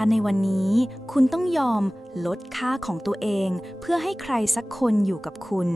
ถ้าในวันนี้คุณต้องยอมลดค่าของตัวเอง เพื่อให้ใครสักคนอยู่กับคุณ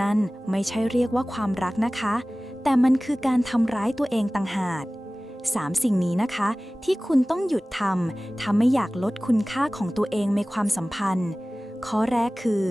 นั่นไม่ใช่เรียกว่าความรักนะคะ แต่มันคือการทำร้ายตัวเองต่างหากสามสิ่งนี้นะคะ ที่คุณต้องหยุดทำถ้าไม่อยากลดคุณค่าของตัวเองในความสัมพันธ์ ข้อแรกคือ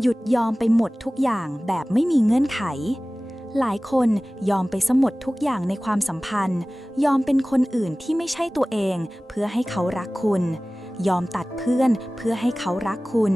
หยุดยอมไปหมดทุกอย่างแบบไม่มีเงื่อนไข หลายคนยอมไปสมดทุกอย่างในความสัมพันธ์ ยอมเป็นคนอื่นที่ไม่ใช่ตัวเอง เพื่อให้เขารักคุณ ยอมตัดเพื่อนเพื่อให้เขารักคุณ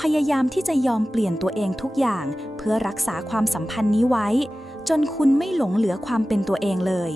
พยายามที่จะยอมเปลี่ยนตัวเองทุกอย่าง เพื่อรักษาความสัมพันธ์นี้ไว้ จนคุณไม่หลงเหลือความเป็นตัวเองเลย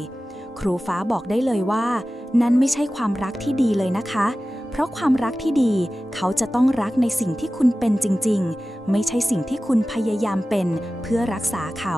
ครูฟ้าบอกได้เลยว่า นั่นไม่ใช่ความรักที่ดีเลยนะคะ เพราะความรักที่ดี เขาจะต้องรักในสิ่งที่คุณเป็นจริง ๆ ไม่ใช่สิ่งที่คุณพยายามเป็น เพื่อรักษาเขา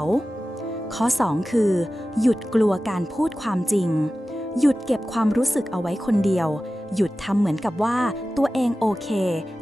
ข้อ 2 คือ หยุดกลัวการพูดความจริง หยุดเก็บความรู้สึกเอาไว้คนเดียว หยุดทำเหมือนกับว่าตัวเองโอเค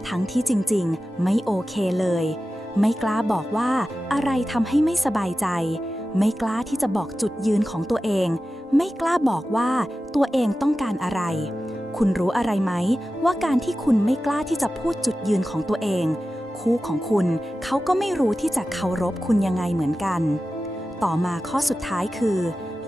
ทั้งที่จริงๆ ไม่โอเคเลย ไม่กล้าบอกว่าอะไรทำให้ไม่สบายใจ ไม่กล้าที่จะบอกจุดยืนของตัวเอง ไม่กล้าบอกว่าตัวเองต้องการอะไร คุณรู้อะไรไหม ว่าการที่คุณไม่กล้าที่จะพูดจุดยืนของตัวเอง คู่ของคุณเขาก็ไม่รู้ที่จะเคารพคุณยังไงเหมือนกัน ต่อมาข้อสุดท้ายคือ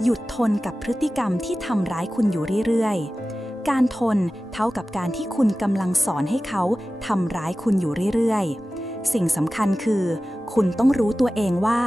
หยุดทนกับพฤติกรรมที่ทำร้ายคุณอยู่เรื่อยๆ การทนเท่ากับการที่คุณกำลังสอนให้เขาทำร้ายคุณอยู่เรื่อยๆ สิ่งสำคัญคือ คุณต้องรู้ตัวเองว่า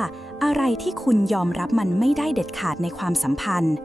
อะไรที่คุณยอมรับมันไม่ได้เด็ดขาดในความสัมพันธ์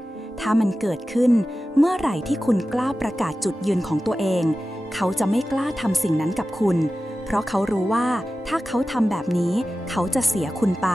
ถ้ามันเกิดขึ้น เมื่อไหร่ที่คุณกล้าประกาศจุดยืนของตัวเอง เขาจะไม่กล้าทำสิ่งนั้นกับคุณ เพราะเขารู้ว่าถ้าเขาทำแบบนี้ เขาจะเสียคุณไป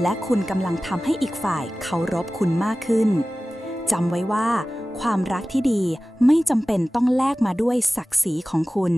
และคุณกำลังทำให้อีกฝ่ายเคารพคุณมากขึ้นจำไว้ว่า ความรักที่ดีไม่จำเป็นต้องแลกมาด้วยศักดิ์ศรีของคุณ